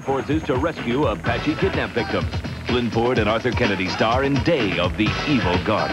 Forces to rescue Apache kidnap victims. Glenn Ford and Arthur Kennedy star in Day of the Evil Gun.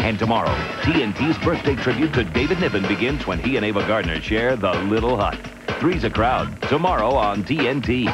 And tomorrow, TNT's birthday tribute to David Niven begins when he and Ava Gardner share The Little Hut. Three's a Crowd, tomorrow on TNT.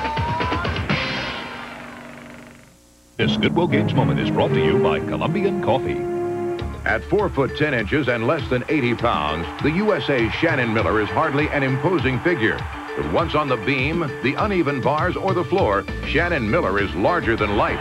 This Goodwill Games moment is brought to you by Colombian Coffee. At 4 foot 10 inches and less than 80 pounds, the USA's Shannon Miller is hardly an imposing figure. But once on the beam, the uneven bars, or the floor, Shannon Miller is larger than life.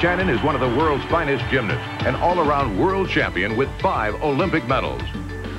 Shannon is one of the world's finest gymnasts, an all-around world champion with five Olympic medals.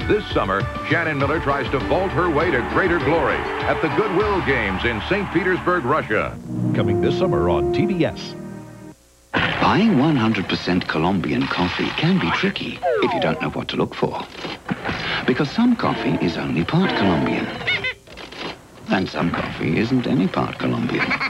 This summer, Shannon Miller tries to vault her way to greater glory at the Goodwill Games in St. Petersburg, Russia. Coming this summer on TBS. Buying 100% Colombian coffee can be tricky if you don't know what to look for. Because some coffee is only part Colombian. And some coffee isn't any part Colombian.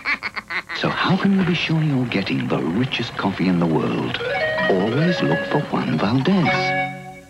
So how can you be sure you're getting the richest coffee in the world? Always look for Juan Valdez.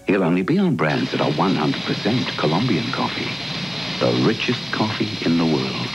He'll only be on brands that are 100% Colombian coffee. The richest coffee in the world.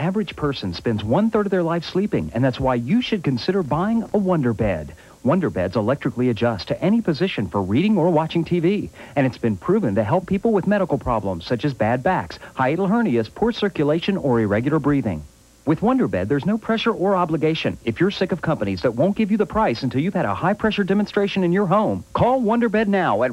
Average person spends one third of their life sleeping, and that's why you should consider buying a Wonder Bed. Wonder Beds electrically adjust to any position for reading or watching TV, and it's been proven to help people with medical problems such as bad backs, hiatal hernias, poor circulation, or irregular breathing. With WonderBed, there's no pressure or obligation. If you're sick of companies that won't give you the price until you've had a high-pressure demonstration in your home, call WonderBed now at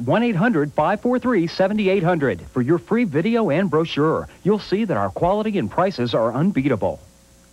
1-800-543-7800 for your free video and brochure. You'll see that our quality and prices are unbeatable.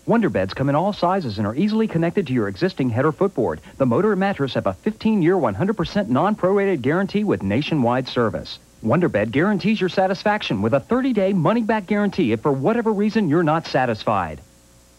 Wonderbeds come in all sizes and are easily connected to your existing head or footboard. The motor and mattress have a 15-year, 100% non-prorated guarantee with nationwide service. Wonderbed guarantees your satisfaction with a 30-day money-back guarantee if for whatever reason you're not satisfied.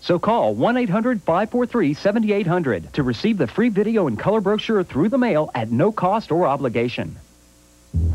So call 1-800-543-7800 to receive the free video and color brochure through the mail at no cost or obligation.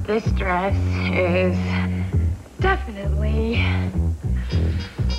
This dress is definitely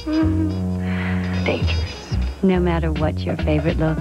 mm, dangerous. No matter what your favorite look.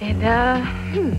It, uh, hmm,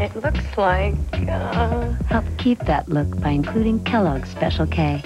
it looks like, uh... Help keep that look by including Kellogg's Special K.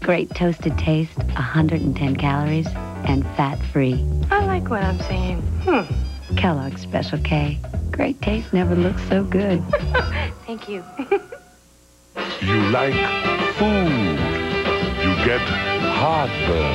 Great toasted taste, 110 calories, and fat-free. I like what I'm seeing. Hmm. Kellogg's Special K. Great taste never looks so good. Thank you. you like food. You get heartburn.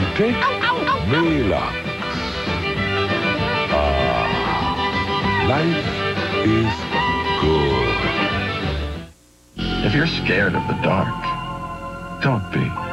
You take Maalox. Ah, life is good. If you're scared of the dark, don't be.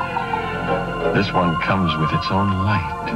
This one comes with its own light.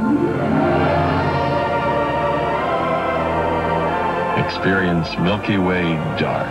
Experience Milky Way Dark.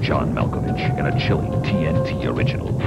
John Malkovich in a chilling TNT original.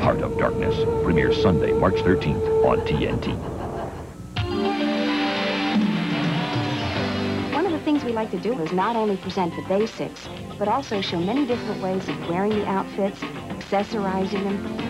Heart of Darkness premieres Sunday, March 13th on TNT. One of the things we like to do is not only present the basics, but also show many different ways of wearing the outfits, accessorizing them,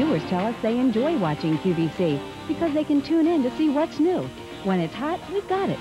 Viewers tell us they enjoy watching QVC because they can tune in to see what's new. When it's hot, we've got it.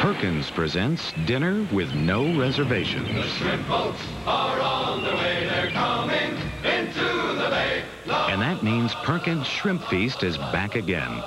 Perkins presents Dinner with No Reservations. The shrimp boats are on the way. They're coming into the bay. And that means Perkins Shrimp Feast is back again.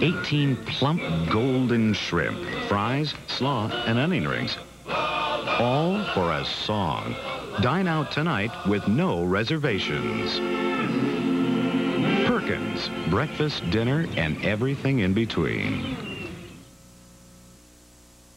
18 plump golden shrimp, fries, slaw, and onion rings. All for a song. Dine out tonight with no reservations. Perkins, breakfast, dinner, and everything in between.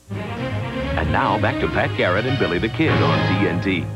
And now back to Pat Garrett and Billy the Kid on TNT.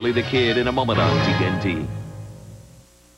Billy the Kid in a moment on TNT.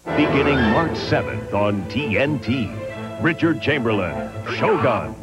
Beginning March 7th on TNT, Richard Chamberlain, Shogun.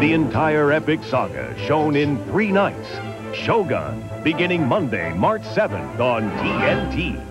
The entire epic saga shown in three nights. Shogun, beginning Monday, March 7th on TNT.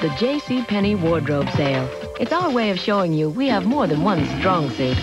The J.C. Penney Wardrobe Sale. It's our way of showing you we have more than one strong suit.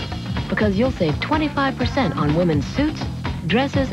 Because you'll save 25% on women's suits, dresses,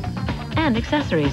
and accessories.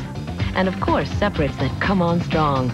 And of course, separates that come on strong.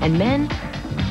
And men,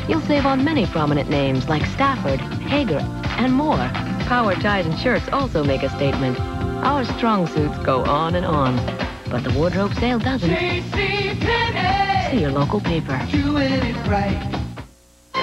you'll save on many prominent names like Stafford, Haggar, and more. Power ties and shirts also make a statement. Our strong suits go on and on. But the wardrobe sale doesn't. See your local paper. Doing it right.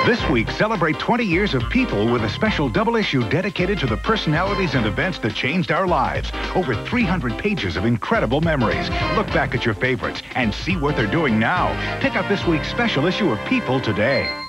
This week, celebrate 20 years of People with a special double issue dedicated to the personalities and events that changed our lives. Over 300 pages of incredible memories. Look back at your favorites and see what they're doing now. Pick up this week's special issue of People today.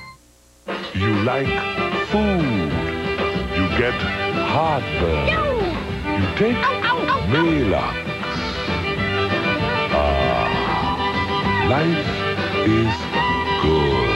You like food. You get heartburn. You take Maalox. Ah, life is good.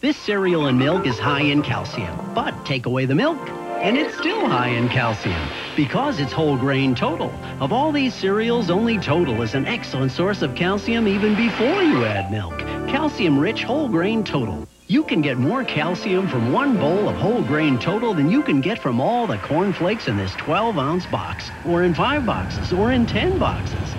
This cereal and milk is high in calcium, but take away the milk, and it's still high in calcium because it's whole grain total. Of all these cereals, only total is an excellent source of calcium even before you add milk. Calcium rich whole grain total. You can get more calcium from one bowl of whole grain total than you can get from all the cornflakes in this 12 ounce box, or in five boxes, or in 10 boxes.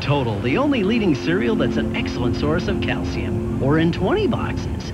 Total, the only leading cereal that's an excellent source of calcium, or in 20 boxes.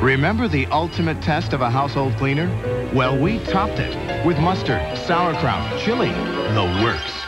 Remember the ultimate test of a household cleaner? Well, we topped it with mustard, sauerkraut, chili, the works.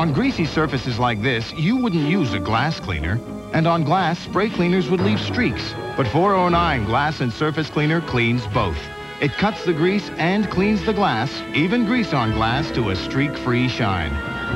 On greasy surfaces like this, you wouldn't use a glass cleaner. And on glass, spray cleaners would leave streaks. But 409 Glass and Surface Cleaner cleans both. It cuts the grease and cleans the glass, even grease on glass, to a streak-free shine.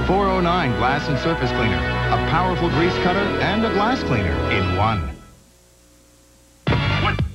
409 Glass and Surface Cleaner, a powerful grease cutter and a glass cleaner in one.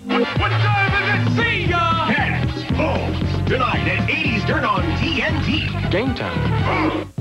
What time is it? See ya! Cats, Bulls, oh, tonight at 80s Turn on TNT. Game time.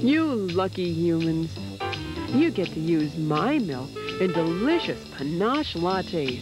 You lucky humans. You get to use my milk in delicious panache lattes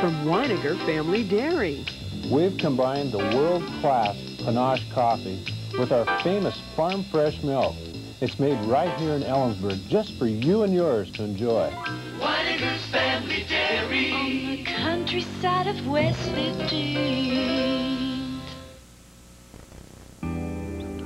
from Winegar Family Dairy. We've combined the world-class Panache coffee with our famous farm fresh milk. It's made right here in Ellensburg just for you and yours to enjoy. Winegar's Family Dairy. On the countryside of West 15th.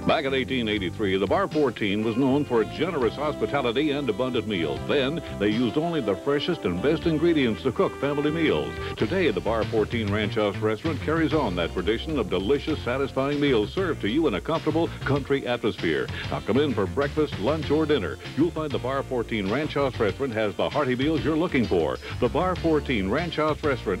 Back in 1883, the Bar 14 was known for generous hospitality and abundant meals. Then, they used only the freshest and best ingredients to cook family meals. Today, the Bar 14 Ranch House restaurant carries on that tradition of delicious, satisfying meals served to you in a comfortable country atmosphere. Now, come in for breakfast, lunch, or dinner. You'll find the Bar 14 Ranch House restaurant has the hearty meals you're looking for. The Bar 14 Ranch House restaurant,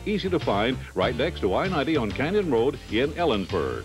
easy to find, right next to I-90 on Canyon Road in Ellensburg.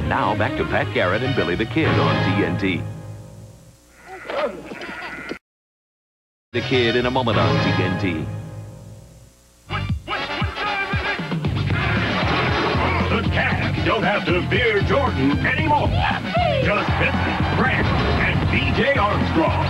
And now back to Pat Garrett and Billy the Kid on TNT. The Kid in a moment on TNT. The Cavs don't have to fear Jordan anymore. Just Benson, Grant, and B.J. Armstrong.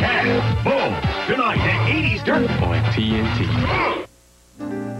Cavs, Bulls, tonight at 80s Turn on TNT.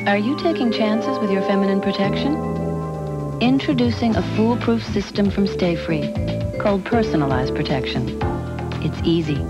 Are you taking chances with your feminine protection? Introducing a foolproof system from Stayfree called Personalized Protection. It's easy.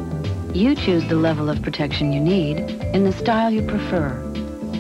You choose the level of protection you need in the style you prefer.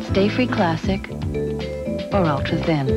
Stayfree Classic or Ultra Thin.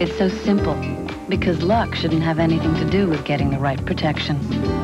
It's so simple because luck shouldn't have anything to do with getting the right protection.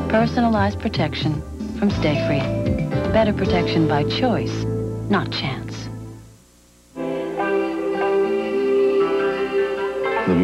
Personalized protection from Stayfree. Better protection by choice, not chance.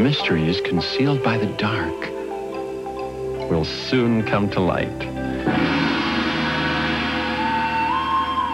Is concealed by the dark. Will soon come to light.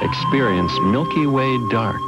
Experience Milky Way Dark.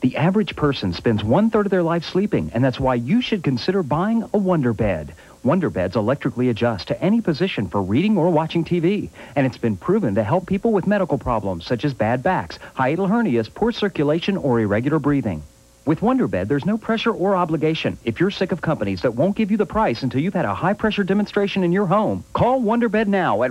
The average person spends one third of their life sleeping, and that's why you should consider buying a Wonder Bed. Wonder Beds electrically adjust to any position for reading or watching TV, and it's been proven to help people with medical problems such as bad backs, hiatal hernias, poor circulation, or irregular breathing. With WonderBed, there's no pressure or obligation. If you're sick of companies that won't give you the price until you've had a high-pressure demonstration in your home, call WonderBed now at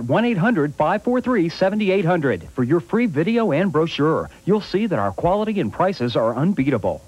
1-800-543-7800 for your free video and brochure. You'll see that our quality and prices are unbeatable.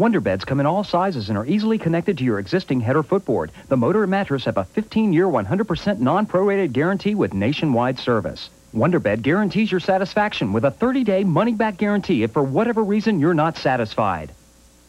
Wonder beds come in all sizes and are easily connected to your existing head or footboard. The motor and mattress have a 15-year, 100% non-prorated guarantee with nationwide service. Wonderbed guarantees your satisfaction with a 30-day money-back guarantee if for whatever reason you're not satisfied.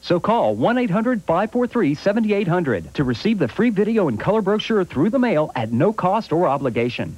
So call 1-800-543-7800 to receive the free video and color brochure through the mail at no cost or obligation.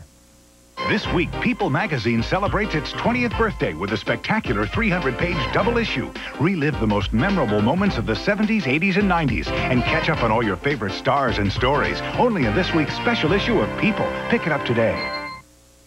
This week, People magazine celebrates its 20th birthday with a spectacular 300-page double issue. Relive the most memorable moments of the 70s, 80s, and 90s, and catch up on all your favorite stars and stories. Only in this week's special issue of People. Pick it up today.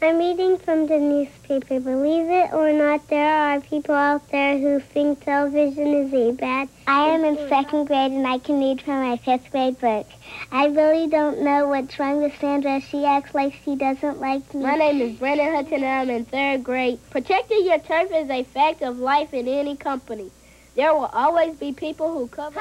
I'm reading from the newspaper. Believe it or not, there are people out there who think television is a bad. I am in second grade and I can read from my fifth grade book. I really don't know what's wrong with Sandra. She acts like she doesn't like me. My name is Brandon Hudson and I'm in third grade. Protecting your turf is a fact of life in any company. There will always be people who cover...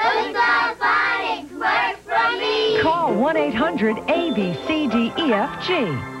Phonics works for me! Call 1-800-ABCDEFG.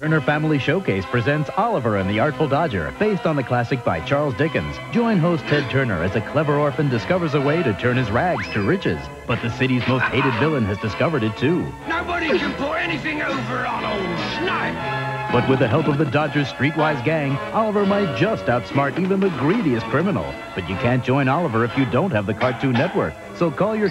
Turner Family Showcase presents Oliver and the Artful Dodger, based on the classic by Charles Dickens. Join host Ted Turner as a clever orphan discovers a way to turn his rags to riches. But the city's most hated villain has discovered it too. Nobody can pour anything over on old Snipe. But with the help of the Dodgers' streetwise gang, Oliver might just outsmart even the greediest criminal. But you can't join Oliver if you don't have the Cartoon Network. So call your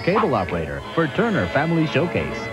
cable operator for Turner Family Showcase.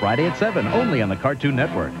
Friday at 7, only on the Cartoon Network.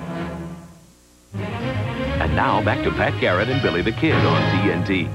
And now back to Pat Garrett and Billy the Kid on TNT.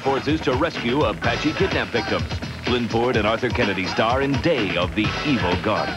Forces to rescue Apache kidnap victims. Glenn Ford and Arthur Kennedy star in Day of the Evil Gun.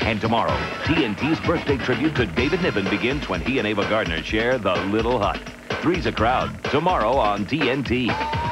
And tomorrow, TNT's birthday tribute to David Niven begins when he and Ava Gardner share The Little Hut. Three's a crowd. Tomorrow on TNT.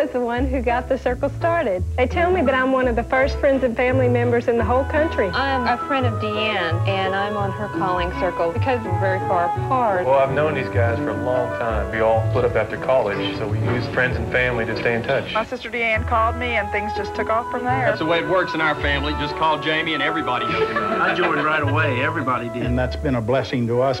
Was the one who got the circle started. They tell me that I'm one of the first friends and family members in the whole country. I'm a friend of Deanne, and I'm on her calling circle because we're very far apart. Well, I've known these guys for a long time. We all split up after college, so we use friends and family to stay in touch. My sister Deanne called me, and things just took off from there. That's the way it works in our family. Just call Jamie, and everybody knows it. I joined right away. Everybody did. And that's been a blessing to us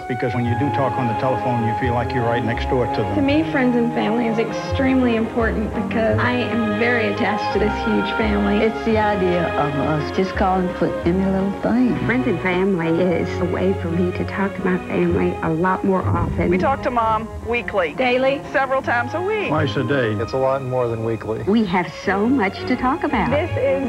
because when you do talk on the telephone, you feel like you're right next door to them. To me, friends and family is extremely important because I am very attached to this huge family. It's the idea of us just calling for any little thing. Friends and family is a way for me to talk to my family a lot more often. We talk to Mom weekly. Daily. Several times a week. Twice a day. It's a lot more than weekly. We have so much to talk about. This is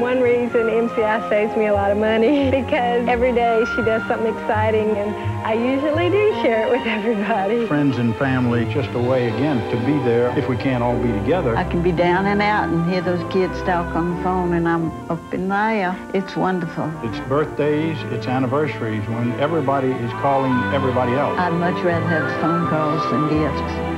one reason MCI saves me a lot of money because every day she does something exciting and I usually do share it with everybody. Friends and family, just a way, again, to be there if we can't all be together. I can be down and out and hear those kids talk on the phone and I'm up in there. It's wonderful. It's birthdays, it's anniversaries, when everybody is calling everybody else. I'd much rather have phone calls than gifts.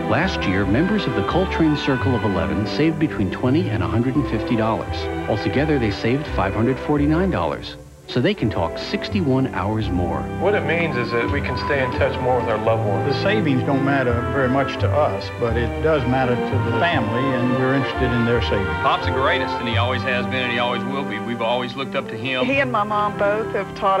Last year, members of the Coltrane Circle of 11 saved between 20 and $150. Altogether, they saved $549 so they can talk 61 hours more. What it means is that we can stay in touch more with our loved ones. The savings don't matter very much to us, but it does matter to the family, and we're interested in their savings. Pop's the greatest, and he always has been, and he always will be. We've always looked up to him. He and my mom both have taught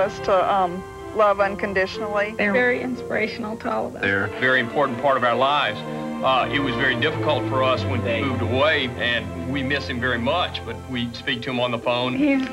us to um, love unconditionally. They're very inspirational to all of us. They're a very important part of our lives. Uh, it was very difficult for us when he moved away, and we miss him very much, but we speak to him on the phone. He's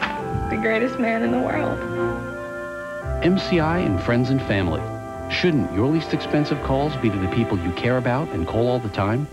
the greatest man in the world. MCI and friends and family. Shouldn't your least expensive calls be to the people you care about and call all the time?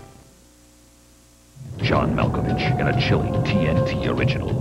John Malkovich in a chilling TNT original.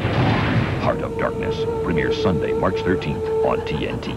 Heart of Darkness premieres Sunday, March 13th on TNT.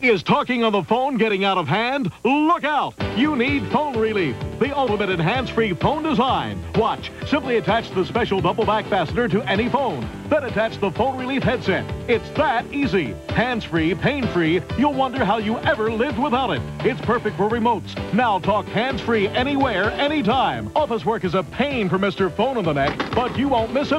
Is talking on the phone getting out of hand? Look out! You need phone relief. The ultimate hands-free phone design. Watch. Simply attach the special double back fastener to any phone. Then attach the phone relief headset. It's that easy. Hands-free, pain-free. You'll wonder how you ever lived without it. It's perfect for remotes. Now talk hands-free anywhere, anytime. Office work is a pain for Mr. Phone in the Neck, but you won't miss a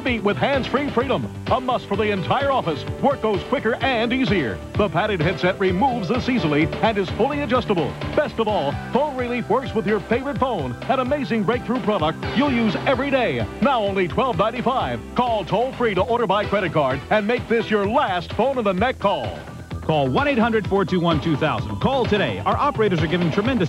beat with hands-free freedom. A must for the entire office. Work goes quicker and easier. The padded headset removes this easily and is fully adjustable. Best of all, Phone Relief works with your favorite phone, an amazing breakthrough product you'll use every day. Now only $12.95. Call toll free to order by credit card and make this your last phone of the neck call. Call 1 800 421 2000. Call today. Our operators are giving tremendous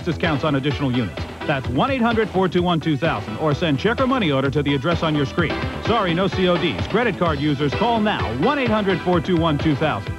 discounts on additional units. That's 1 800 421 2000 or send check or money order to the address on your screen. Sorry, no CODs. Credit card users, call now 1 800 421 2000.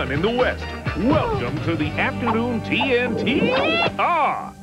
One in the west. Welcome to the afternoon TNT. Ah!